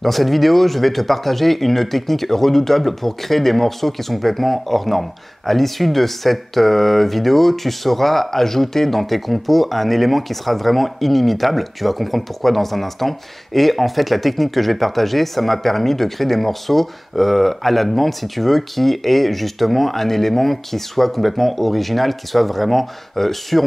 Dans cette vidéo, je vais te partager une technique redoutable pour créer des morceaux qui sont complètement hors normes. À l'issue de cette euh, vidéo, tu sauras ajouter dans tes compos un élément qui sera vraiment inimitable. Tu vas comprendre pourquoi dans un instant. Et en fait, la technique que je vais partager, ça m'a permis de créer des morceaux euh, à la demande, si tu veux, qui est justement un élément qui soit complètement original, qui soit vraiment euh, sur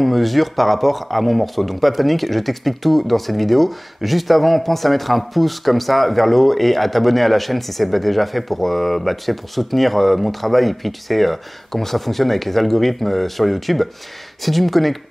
mesure par rapport à mon morceau. Donc pas de panique, je t'explique tout dans cette vidéo. Juste avant, pense à mettre un pouce comme ça vers et à t'abonner à la chaîne si c'est pas déjà fait pour, euh, bah, tu sais, pour soutenir euh, mon travail et puis tu sais euh, comment ça fonctionne avec les algorithmes sur YouTube. Si tu, me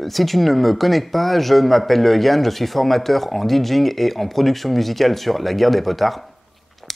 si tu ne me connectes pas, je m'appelle Yann, je suis formateur en DJing et en production musicale sur la guerre des potards.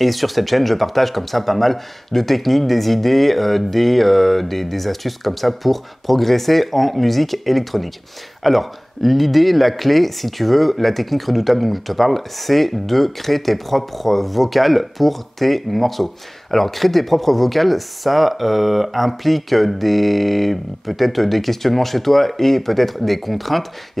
Et sur cette chaîne, je partage comme ça pas mal de techniques, des idées, des, des, astuces comme ça pour progresser en musique électronique. Alors, L'idée, la clé, si tu veux, la technique redoutable dont je te parle, c'est de créer tes propres vocales pour tes morceaux. Alors, créer tes propres vocales, ça euh, implique peut-être des questionnements chez toi et peut-être des contraintes. Il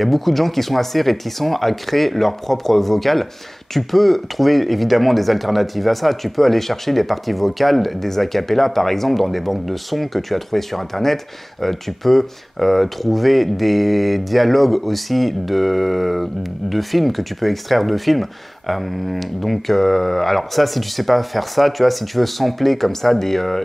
y a beaucoup de gens qui sont assez réticents à créer leur propre vocale. Tu peux trouver évidemment des alternatives à ça. Tu peux aller chercher des parties vocales, des acapellas par exemple, dans des banques de sons que tu as trouvées sur Internet. Euh, tu peux euh, trouver des dialogues aussi de, de films que tu peux extraire de films. Euh, donc, euh, alors ça, si tu sais pas faire ça, tu vois, si tu veux sampler comme ça des, euh,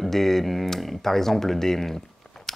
des par exemple des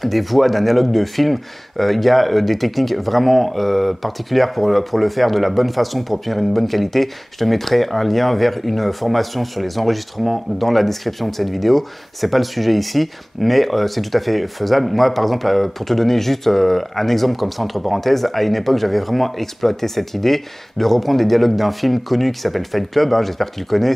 des voix d'un dialogue de film. Euh, il y a euh, des techniques vraiment euh, particulières pour, pour le faire de la bonne façon, pour obtenir une bonne qualité. Je te mettrai un lien vers une formation sur les enregistrements dans la description de cette vidéo. C'est pas le sujet ici, mais c'est tout à fait faisable. Moi, par exemple, pour te donner juste un exemple comme ça entre parenthèses, à une époque, j'avais vraiment exploité cette idée de reprendre des dialogues d'un film connu qui s'appelle Fight Club. Hein, J'espère que tu le connais.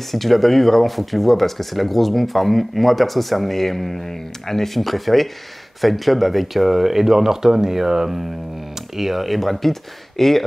Si tu l'as pas vu, vraiment, faut que tu le vois parce que c'est la grosse bombe. Enfin, moi perso, c'est un, hum, un de mes films préférés. Fight Club avec euh, Edward Norton et, euh, euh, et, Brad Pitt. Et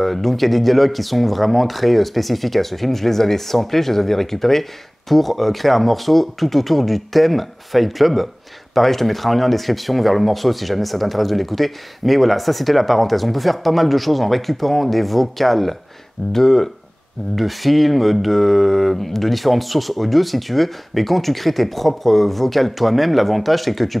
donc il y a des dialogues qui sont vraiment très spécifiques à ce film. Je les avais samplés, je les avais récupérés pour créer un morceau tout autour du thème Fight Club. Pareil, je te mettrai un lien en description vers le morceau si jamais ça t'intéresse de l'écouter. Mais voilà, ça c'était la parenthèse. On peut faire pas mal de choses en récupérant des vocales de de films, de, différentes sources audio si tu veux, mais quand tu crées tes propres vocales toi-même, l'avantage c'est que tu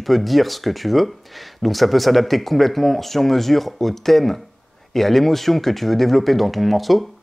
peux dire ce que tu veux. Donc ça peut s'adapter complètement sur mesure au thème et à l'émotion que tu veux développer dans ton morceau.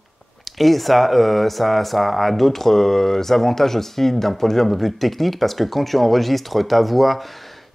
Et ça, euh, ça, a d'autres euh, avantages aussi d'un point de vue un peu plus technique, parce que quand tu enregistres ta voix,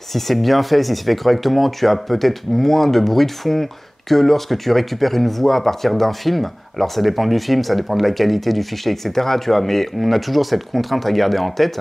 si c'est bien fait, si c'est fait correctement, tu as peut-être moins de bruit de fond, que lorsque tu récupères une voix à partir d'un film. Alors ça dépend du film, ça dépend de la qualité du fichier, etc. Tu vois, mais on a toujours cette contrainte à garder en tête.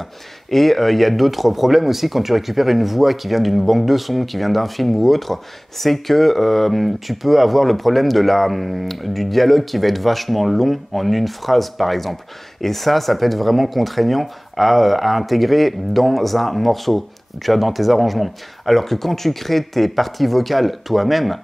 Et euh, il y a d'autres problèmes aussi quand tu récupères une voix qui vient d'une banque de sons, qui vient d'un film ou autre, c'est que euh, tu peux avoir le problème de la, hum, du dialogue qui va être vachement long en une phrase par exemple. Et ça, ça peut être vraiment contraignant à, euh, à intégrer dans un morceau, tu as dans tes arrangements. Alors que quand tu crées tes parties vocales toi-même,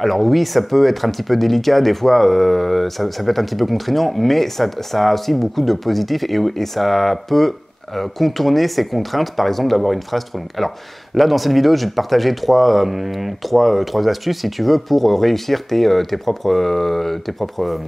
alors oui, ça peut être un petit peu délicat, des fois euh, ça, peut être un petit peu contraignant, mais ça, a aussi beaucoup de positifs et, ça peut euh, contourner ces contraintes, par exemple d'avoir une phrase trop longue. Alors là, dans cette vidéo, je vais te partager trois, euh, astuces, si tu veux, pour réussir tes, propres,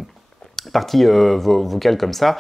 parties vocales comme ça.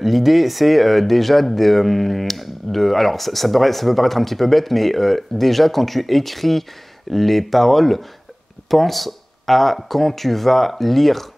L'idée, c'est déjà de, Alors, ça, ça, peut paraître un petit peu bête, mais déjà, quand tu écris les paroles, pense à quand tu vas lire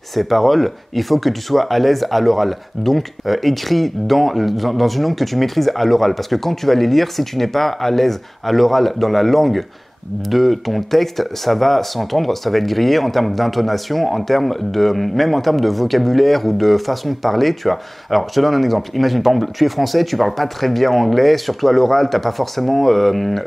ces paroles, il faut que tu sois à l'aise à l'oral. Donc, euh, écris dans, dans, une langue que tu maîtrises à l'oral. Parce que quand tu vas les lire, si tu n'es pas à l'aise à l'oral dans la langue de ton texte, ça va s'entendre, ça va être grillé en termes d'intonation, en termes de, même en termes de vocabulaire ou de façon de parler, tu vois. Alors, je te donne un exemple. Imagine, par exemple, tu es français, tu parles pas très bien anglais, surtout à l'oral, tu n'as pas forcément euh,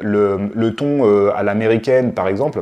le, ton euh, à l'américaine, par exemple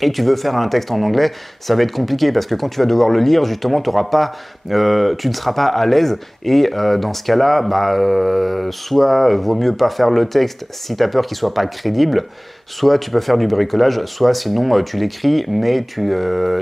et tu veux faire un texte en anglais, ça va être compliqué parce que quand tu vas devoir le lire, justement, pas, euh, tu ne seras pas à l'aise. Et euh, dans ce cas-là, bah, euh, soit vaut mieux pas faire le texte si tu as peur qu'il soit pas crédible, soit tu peux faire du bricolage, soit sinon tu l'écris, mais tu,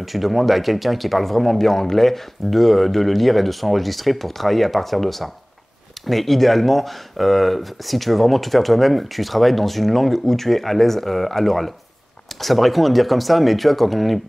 tu, demandes à quelqu'un qui parle vraiment bien anglais de, de le lire et de s'enregistrer pour travailler à partir de ça. Mais idéalement, si tu veux vraiment tout faire toi-même, tu travailles dans une langue où tu es à l'aise à l'oral. Ça paraît con de dire comme ça, mais tu vois, quand on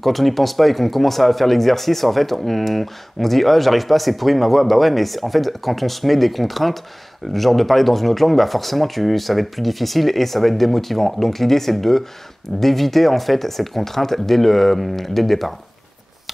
quand on n'y pense pas et qu'on commence à faire l'exercice, en fait, on, on se dit, ah, j'arrive pas, c'est pourri ma voix. Bah ouais, mais en fait, quand on se met des contraintes, genre de parler dans une autre langue, bah forcément, tu, ça va être plus difficile et ça va être démotivant. Donc l'idée, c'est de d'éviter en fait cette contrainte dès le, dès le départ.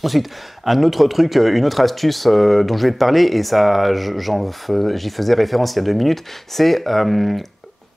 Ensuite, un autre truc, une autre astuce euh, dont je vais te parler, et ça, j'y faisais référence il y a deux minutes, c'est euh,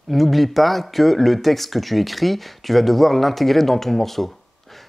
n'oublie pas que le texte que tu écris, tu vas devoir l'intégrer dans ton morceau.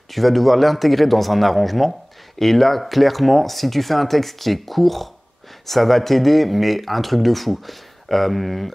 Tu vas devoir l'intégrer dans un arrangement. Et là, clairement, si tu fais un texte qui est court, ça va t'aider, mais un truc de fou. Euh,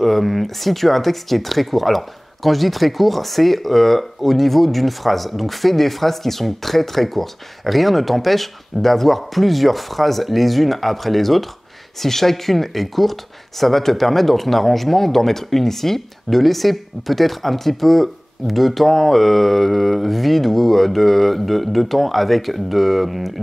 euh, si tu as un texte qui est très court, alors quand je dis très court, c'est euh, au niveau d'une phrase. Donc fais des phrases qui sont très très courtes. Rien ne t'empêche d'avoir plusieurs phrases les unes après les autres si chacune est courte, ça va te permettre dans ton arrangement d'en mettre une ici, de laisser peut-être un petit peu de temps euh, vide ou euh, de, temps avec de,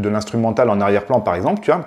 l'instrumental en arrière-plan par exemple, tu vois,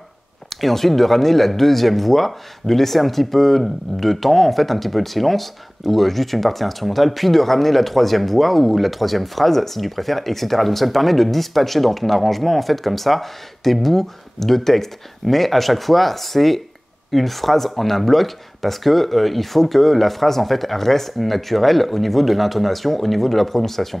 et ensuite de ramener la deuxième voix, de laisser un petit peu de temps, en fait un petit peu de silence, ou euh, juste une partie instrumentale, puis de ramener la troisième voix ou la troisième phrase, si tu préfères, etc. Donc ça te permet de dispatcher dans ton arrangement, en fait, comme ça, tes bouts de texte. Mais à chaque fois, c'est une phrase en un bloc parce que euh, il faut que la phrase en fait reste naturelle au niveau de l'intonation, au niveau de la prononciation.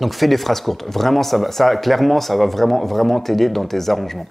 Donc fais des phrases courtes. Vraiment, ça va, ça clairement, ça va vraiment vraiment t'aider dans tes arrangements.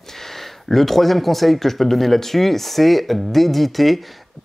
Le troisième conseil que je peux te donner là-dessus, c'est d'éditer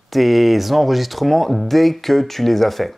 tes enregistrements dès que tu les as faits.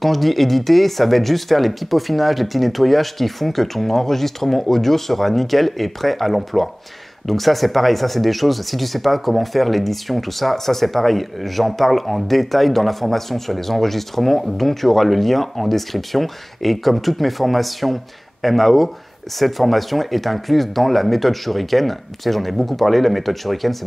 Quand je dis éditer, ça va être juste faire les petits peaufinages, les petits nettoyages qui font que ton enregistrement audio sera nickel et prêt à l'emploi. Donc ça c'est pareil, ça c'est des choses, si tu sais pas comment faire l'édition, tout ça, ça c'est pareil. J'en parle en détail dans la formation sur les enregistrements dont tu auras le lien en description. Et comme toutes mes formations MAO, cette formation est incluse dans la méthode Shuriken. Tu sais, j'en ai beaucoup parlé, la méthode Shuriken, c'est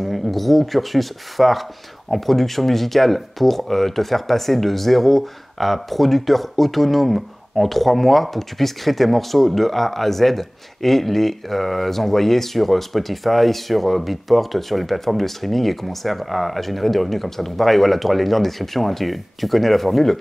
mon gros cursus phare en production musicale pour euh, te faire passer de zéro à producteur autonome en trois mois pour que tu puisses créer tes morceaux de A à Z et les euh, envoyer sur euh, Spotify, sur Beatport, sur les plateformes de streaming et commencer à, générer des revenus comme ça. Donc pareil, voilà, tu auras les liens en description, hein, tu, tu connais la formule.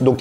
Donc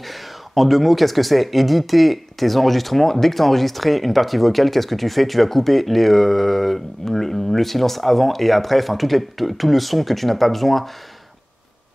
en deux mots, qu'est-ce que c'est Éditer tes enregistrements. Dès que tu as enregistré une partie vocale, qu'est-ce que tu fais? Tu vas couper euh, le, silence avant et après, enfin tout le son que tu n'as pas besoin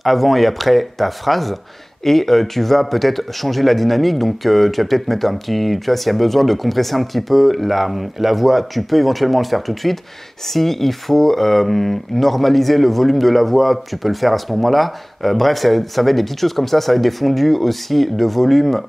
avant et après ta phrase et euh, tu vas peut-être changer la dynamique. Donc euh, tu vas peut-être mettre un petit, tu vois, s'il y a besoin de compresser un petit peu la, la, voix, tu peux éventuellement le faire tout de suite. Si il faut euh, normaliser le volume de la voix, tu peux le faire à ce moment-là. bref, ça, ça, va être des petites choses comme ça. Ça va être des fondus aussi de volume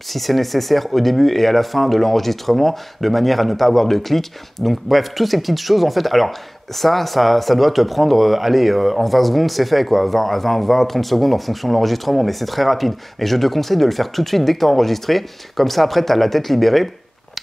si c'est nécessaire au début et à la fin de l'enregistrement, de manière à ne pas avoir de clics. Donc bref, toutes ces petites choses en fait. Alors ça, ça, ça doit te prendre, euh, allez, euh, en 20 secondes c'est fait quoi, 20, 20, 20, 30 secondes en fonction de l'enregistrement, mais c'est très rapide. Et je te conseille de le faire tout de suite dès que tu as enregistré, comme ça après tu as la tête libérée,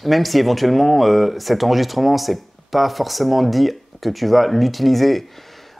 même si éventuellement euh, cet enregistrement c'est pas forcément dit que tu vas l'utiliser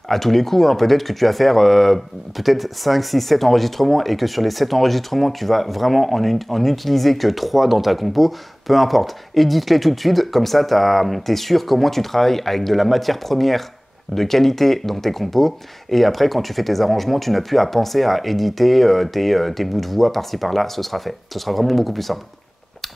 à tous les coups. Hein. Peut-être que tu vas faire euh, peut-être 5, 6, 7 enregistrements et que sur les 7 enregistrements, tu vas vraiment en, utiliser que 3 dans ta compo. Peu importe. Édite-les tout de suite. Comme ça, tu es sûr comment tu travailles avec de la matière première de qualité dans tes compos. Et après, quand tu fais tes arrangements, tu n'as plus à penser à éditer euh, euh, tes bouts de voix par-ci par-là. Ce sera fait. Ce sera vraiment beaucoup plus simple.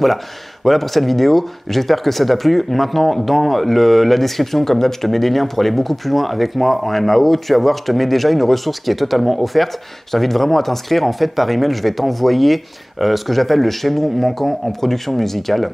Voilà, voilà pour cette vidéo. J'espère que ça t'a plu. Maintenant, dans la description, comme d'hab, je te mets des liens pour aller beaucoup plus loin avec moi en MAO. Tu vas voir, je te mets déjà une ressource qui est totalement offerte. Je t'invite vraiment à t'inscrire. En fait, par email, je vais t'envoyer euh, ce que j'appelle le chaînon manquant en production musicale.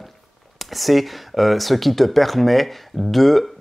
C'est euh, ce qui te permet de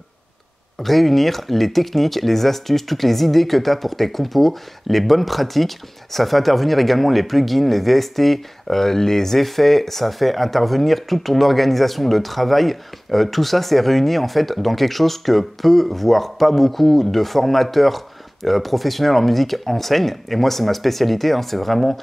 réunir les techniques, les astuces, toutes les idées que tu as pour tes compos, les bonnes pratiques. Ça fait intervenir également les plugins, les VST, euh, les effets, ça fait intervenir toute ton organisation de travail. Euh, tout ça, c'est réuni en fait dans quelque chose que peu, voire pas beaucoup de formateurs euh, professionnels en musique enseignent. Et moi, c'est ma spécialité, hein. c'est vraiment,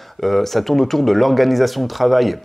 ça tourne autour de l'organisation de travail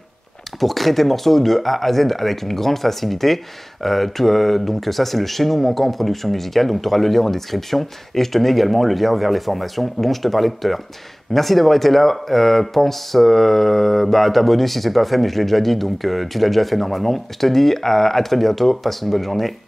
pour créer tes morceaux de A à Z avec une grande facilité. Euh, euh, donc ça c'est le chaînon manquant en production musicale, donc tu auras le lien en description et je te mets également le lien vers les formations dont je te parlais tout à l'heure. Merci d'avoir été là, euh, pense bah, à t'abonner si c'est pas fait mais je l'ai déjà dit donc tu l'as déjà fait normalement. Je te dis à très bientôt, passe une bonne journée,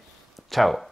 ciao